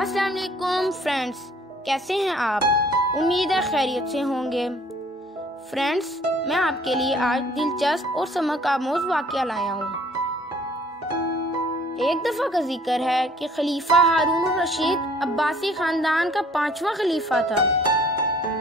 अस्सलाम वालेकुम फ्रेंड्स, कैसे हैं आप? उम्मीद है खैरियत से होंगे। फ्रेंड्स, मैं आपके लिए आज दिलचस्प और समक आमोज वाक्य लाया हूँ। एक दफ़ा का ज़िक्र है कि खलीफा हारून रशीद अब्बासी ख़ानदान का पांचवा खलीफा था।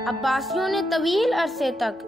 अब्बासियों ने तवील अरसे तक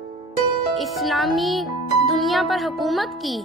इस्लामी दुनिया पर हुकूमत की,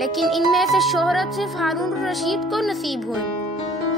लेकिन इनमें से शोहरत सिर्फ़ हारून रशीद को नसीब हुई।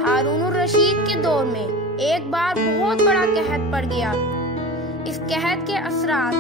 हारून रशीद के दौर में एक बार बहुत बड़ा कहत पड़ गया। इस कहत के असरात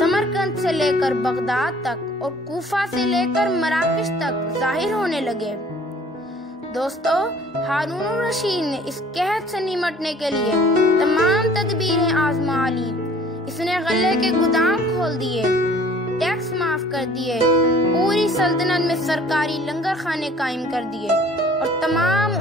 समरकंद से लेकर बगदाद तक और कूफा से लेकर मराकश तक ज़ाहिर होने लगे। दोस्तों हारून रशीद ने इस कहत से निमटने के लिए तमाम तदबीरें आजमा ली। इसने गले के गोदाम खोल दिए, टैक्स माफ़ कर दिए, पूरी सल्तनत में सरकारी लंगर खाने कायम कर दिए और तमाम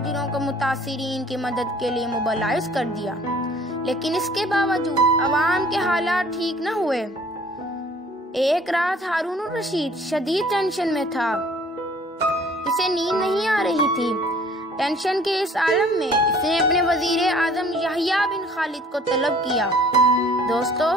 ताजिरों को मुतासरीन की मदद के लिए मोबालाइज कर दिया। लेकिन इसके बावजूद अवाम के हालात ठीक न हुए। एक रात हारून रशीद शदीद टेंशन में था। इसे नींद नहीं आ रही थी। टेंशन के इस आलम में इसने अपने वज़ीर आज़म याहिया बिन खालिद को तलब किया। दोस्तों,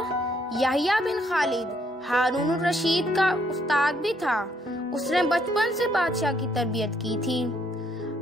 याहिया बिन खालिद हारून रशीद का उस्ताद भी था। उसने बचपन से बादशाह की तरबियत की थी।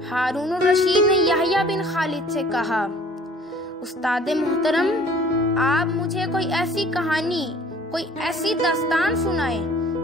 हारून रशीद ने याहिया बिन खालिद से कहा, उस्ताद मोहतरम, आप मुझे कोई ऐसी कहानी, कोई ऐसी दास्तान सुनाए,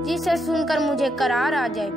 जिसे सुनकर मुझे करार आ जाए।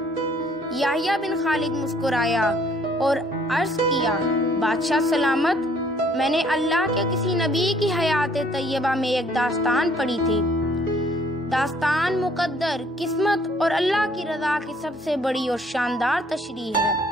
याहिया बिन खालिद मुस्कुराया और अर्ज़ किया, बादशाह सलामत, मैंने अल्लाह के किसी नबी की हयात तैयबा में एक दास्तान पढ़ी थी। दास्तान मुकद्दर, किस्मत और अल्लाह की रजा की सबसे बड़ी और शानदार तशरी है।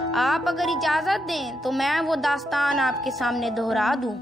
आप अगर इजाज़त दें तो मैं वो दास्तान आपके सामने दोहरा दूँ।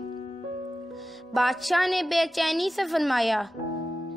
बादशाह ने बेचैनी से फरमाया,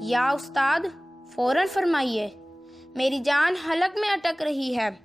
या उस्ताद, फ़ौरन फरमाइए, मेरी जान हलक में अटक रही है।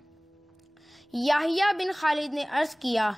याहिया बिन खालिद ने अर्ज़ किया,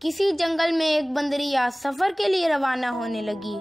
किसी जंगल में एक बंदरिया सफ़र के लिए रवाना होने लगी।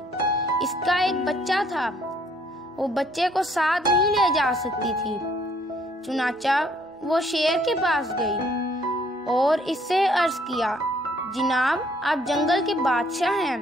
इसका एक बच्चा था। वो बच्चे को साथ नहीं ले जा सकती थी। चुनाचा वो शेर के पास गई। और इससे अर्ज़ किया, जिनाब, आप जंगल के बादशाह हैं।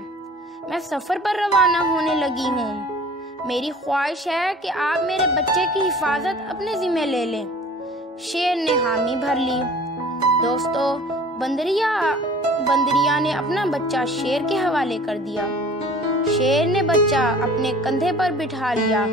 मैं सफ़र पर रवाना होने लगी हूँ। मेरी ख्वाहिश है कि आप मेरे बच्चे की हिफाजत अपने जिम्मे ले लें। शेर ने हामी भर ली। दोस्तों, बंदरिया बंदरिया ने अपना बच्चा शेर के हवाले कर दिया। शेर ने बच्चा अपने कंधे पर बिठा लिया।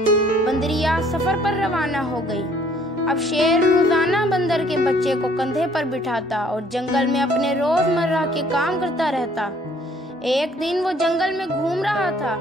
बंदरिया सफ़र पर रवाना हो गई। अब शेर रोज़ाना बंदर के बच्चे को कंधे पर बिठाता और जंगल में अपने रोज़मर्रा के काम करता रहता। एक दिन वो जंगल में घूम रहा था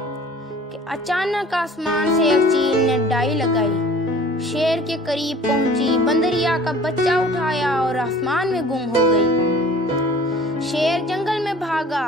कि अचानक आसमान से एक चील ने डाई लगाई। शेर के करीब पहुँची, बंदरिया का बच्चा उठाया और आसमान में गुम हो गई। शेर जंगल में भागा,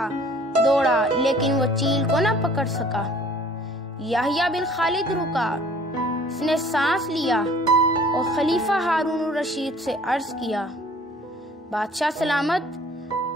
दौड़ा, लेकिन वो चील को ना पकड़ सका। याहिया बिन खालिद रुका, उसने सांस लिया और खलीफा हारून रशीद से अर्ज़ किया, बादशाह सलामत,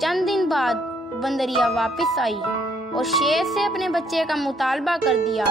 चंद दिन बाद बंदरिया वापस आई और शेर से अपने बच्चे का मुतालबा कर दिया।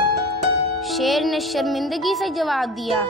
शेर ने शर्मिंदगी से जवाब दिया,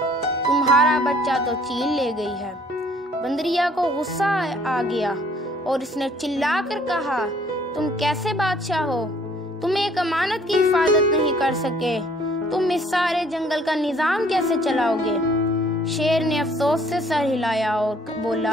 तुम्हारा बच्चा तो चील ले गई है। बंदरिया को गुस्सा आ गया और इसने चिल्ला कर कहा, तुम कैसे बादशाह हो? तुम एक अमानत की हिफाजत नहीं कर सके। तुम इस सारे जंगल का निज़ाम कैसे चलाओगे? शेर ने अफसोस से सर हिलाया और बोला,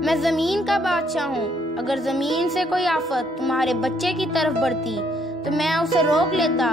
मैं ज़मीन का बादशाह हूँ। अगर ज़मीन से कोई आफत तुम्हारे बच्चे की तरफ़ बढ़ती तो मैं उसे रोक लेता।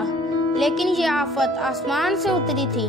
लेकिन ये आफत आसमान से उतरी थी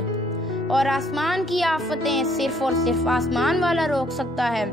और आसमान की आफतें सिर्फ़ और सिर्फ़ आसमान वाला रोक सकता है।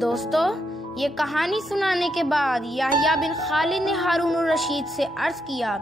दोस्तों, ये कहानी सुनाने के बाद याहिया बिन खालिद ने हारून रशीद से अर्ज़ किया,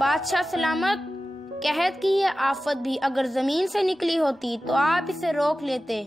बादशाह सलामत कहत की ये आफत भी अगर ज़मीन से निकली होती तो आप इसे रोक लेते।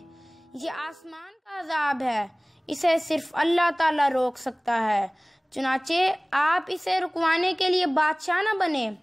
ये आसमान का अजाब है। इसे सिर्फ़ अल्लाह ताला रोक सकता है। चुनाचे आप इसे रुकवाने के लिए बादशाह न बने,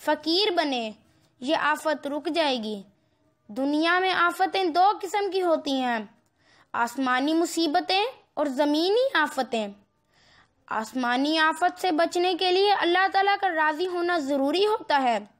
फकीर बने। ये आफत रुक जाएगी। दुनिया में आफतें दो किस्म की होती हैं। आसमानी मुसीबतें और ज़मीनी आफतें। आसमानी आफत से बचने के लिए अल्लाह ताला का राज़ी होना ज़रूरी होता है।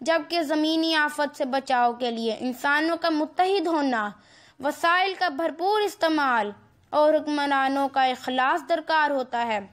जबकि ज़मीनी आफत से बचाव के लिए इंसानों का मुतहद होना, वसाइल का भरपूर इस्तेमाल और हुक्मरानों का अखलास दरकार होता है।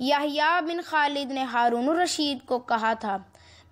याहिया बिन खालिद ने हारून रशीद को कहा था,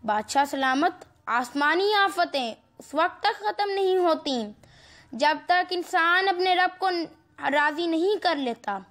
बादशाह सलामत, आसमानी आफतें उस वक्त तक ख़त्म नहीं होती, जब तक इंसान अपने रब को राज़ी नहीं कर लेता।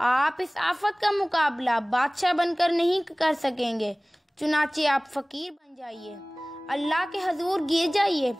आप इस आफत का मुकाबला बादशाह बनकर नहीं कर सकेंगे चुनाचे आप फ़कीर बन जाइए। अल्लाह के हजूर गिर जाइए।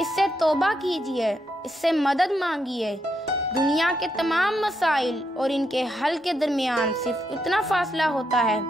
इससे तोबा कीजिए। इससे मदद मांगिए। दुनिया के तमाम मसाइल और इनके हल के दरमियान सिर्फ़ इतना फासला होता है,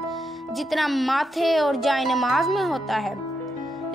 जितना माथे और जाय नमाज़ में होता है।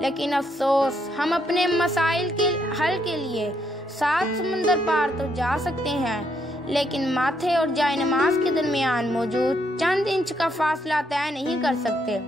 लेकिन अफसोस, हम अपने मसाइल के हल के लिए सात समंदर पार तो जा सकते हैं लेकिन माथे और जाय नमाज़ के दरमियान मौजूद चंद इंच का फासला तय नहीं कर सकते।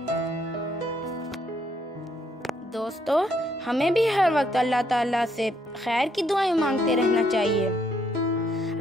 दोस्तों, हमें भी हर वक्त अल्लाह ताला से खैर की दुआएँ मांगते रहना चाहिए।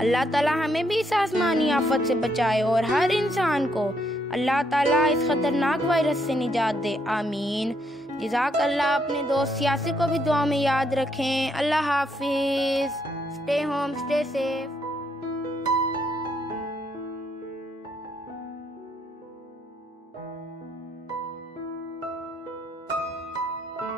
अल्लाह ताला हमें भी इस आसमानी आफत से बचाए और हर इंसान को अल्लाह ताला इस खतरनाक वायरस से निजात दे। आमीन। जजाक अल्लाह अपने दोस्त सियासी को भी दुआ में याद रखें। अल्लाह हाफिज। Stay home stay safe